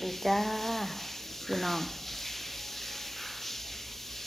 ดีจ้าพี่น้อง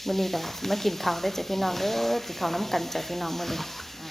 วันนี้ก็มากินข้าวได้จ้ะพี่น้องเด้อกินข้าวน้ำกันจ้ะพี่น้องมื้อนี้อ่า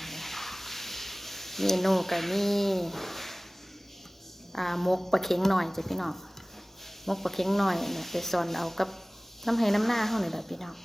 เมนูก็มีอ่ามกปลาเค็งหน่อยจ้ะพี่น้องมกปลาเค็งหน่อยเนี่ยไปซอนเอากับน้ำไห้น้ำหน้าเฮานี่แหละพี่น้อง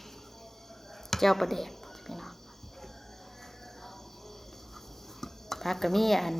เจ้าปลาแดกจ้ะพี่น้องผักก็มีอัน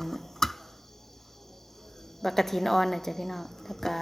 บักกะทินอ่อนนะจ๊ะพี่น้องแล้วก็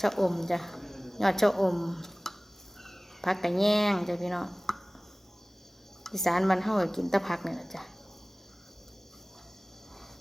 ชะอมจ้ะยอดชะอมผักกะแยงจ้ะพี่น้องอีสานมันเฮาก็กินตะผักนี่แหละจ้ะ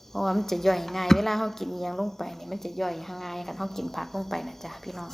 เพราะว่ามันจะย่อยง่ายเวลาเฮากินยังลงไปเนี่ยมันจะย่อยง่ายกันเฮากินผักลงไปนะจ้ะพี่น้อง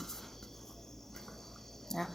นะ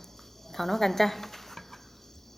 เขาน้องกันจ้ะ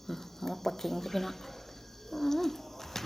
อืมหมกปลาเค็งจ้ะพี่น้องอืม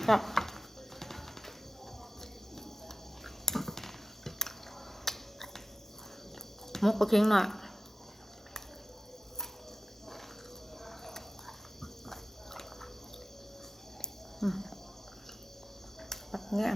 ชอบ มุกปลาเค็งหน่อยปักเงี้ย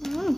อืม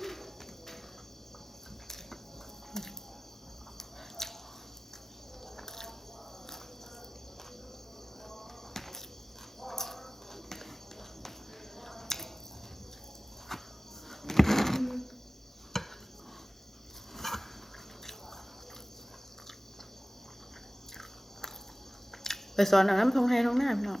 ไปสอนน้ำทงไทยทงหน้าพี่น้อง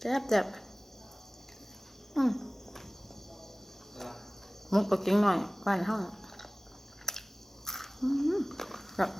แซ่บแซ่บอืมมุกปลากิ้งหน่อยบ้านห้องอืมครับ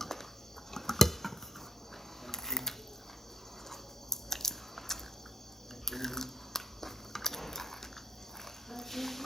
อืม